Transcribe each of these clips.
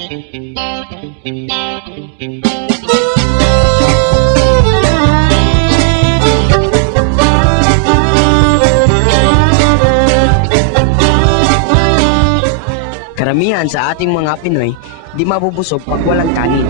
Karamihan sa ating mga Pinoy, di mabubusog pag walang kanin.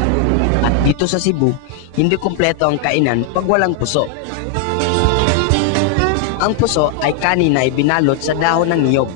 At dito sa Cebu, hindi kumpleto ang kainan pag walang puso. Ang puso ay kanin na ibinalot sa dahon ng niyog.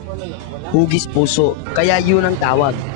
Hugis puso, kaya yun ang tawag.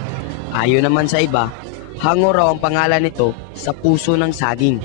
Ayon naman sa iba, hango raw ang pangalan nito sa puso ng saging.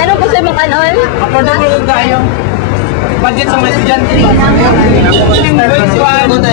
Ano po sa mga kanon? Affordable tayo. Budget sa mga estudyante.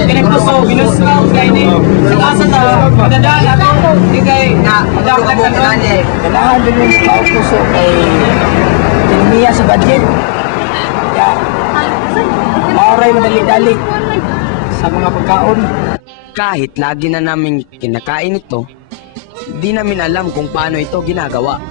Kinipuso, binuskaw, kaya ni. Sa kasa na, madadaan ako. Hindi kay, madaklag ka doon. Kailangan din yung paupuso kay Tinimiya sa budget. Kaya, maoray madali-dali sa mga pagkaon. Kahit lagi na namin kinakain ito, di namin alam kung paano ito ginagawa.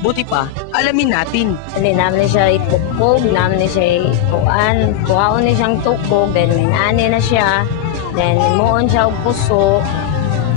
Buti pa, alamin natin. Hindi namin siya itukog, namin siya ikuan, kuhaon niya siyang tukog, then minani na siya, then imuon siya og puso,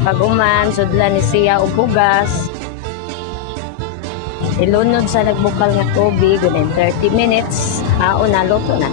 paguman, sudlan ni siya og bugas, ilunod sa nagbukal nga tubig, within 30 minutes, haon na, luto na.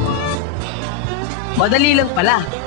Madali lang pala.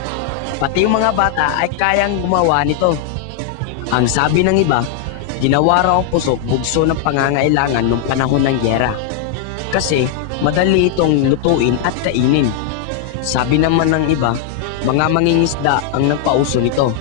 Pati yung mga bata ay kayang gumawa nito. Ang sabi ng iba, ginawa raw ang puso bugso ng pangangailangan nung panahon ng gyera. Kasi madali itong lutuin at kainin. Sabi naman ng iba, mga mangingisda ang nagpauso nito.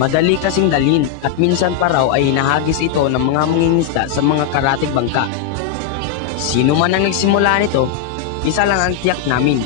Madali kasing dalin at minsan pa raw ay hinahagis ito ng mga mangingisda sa mga karatig bangka. Sino man ang nagsimula nito, isa lang ang tiyak namin.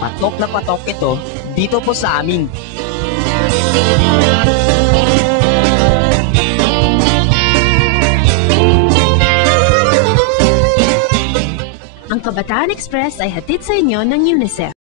Patok na patok ito dito po sa amin. Ang Kabataan Express ay hatid sa inyo ng UNICEF.